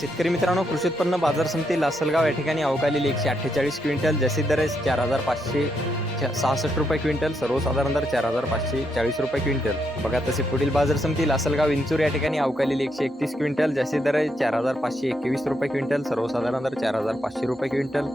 शेतकरी मित्रांनो कृषी उत्पन्न बाजार समिती लासलगाव या ठिकाणी अवकालेली एकशे अठ्ठेचाळीस क्विंटल जसे दर आहे चार हजार पाचशे सहासष्ट रुपये क्विंटल सर्वसाधारण दर चार हजार पाचशे चाळीस रुपये क्विंटल. बघा तसे पुढील बाजार समिती लासलगाव इंचूर या ठिकाणी अवकालेली एकशे एकतीस क्विंटल जसे दर आहे चार हजार पाचशे एकवीस रुपये क्विंटल सर्वसाधारण दर चार हजार पाचशे रुपये क्विंटल.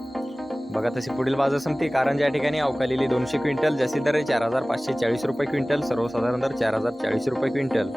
बघा तशी पुढील बाजार समिती कारंजा या ठिकाणी अवकालेली दोनशे क्विंटल जसे दर आहे चार हजार पाचशे चाळीस रुपये क्विंटल सर्वसाधारण दर चार हजार चाळीस रुपये क्विंटल.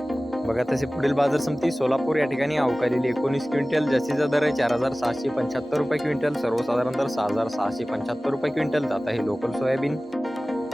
बघा तसे पुढील बाजार समिती सोलापूर या ठिकाणी अवकालेली एकोणीस क्विंटल जास्तीचा दर आहे चार हजार सहाशे पंच्याहत्तर रुपये क्विंटल सर्वसाधारण दर सहा हजार सहाशे पंच्याहत्तर रुपये क्विंटल जात आहे लोकल सोयाबीन.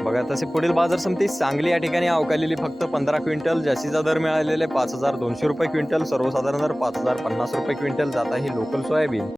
बघा तसे पुढील बाजार समिती सांगली या ठिकाणी अवकालेली फक्त पंधरा क्विंटल जास्तीचा दर मिळालेले पाच हजार दोनशे रुपये क्विंटल सर्वसाधारण दर पाच हजार पन्नास रुपये क्विंटल जात आहे लोकल सोयाबीन.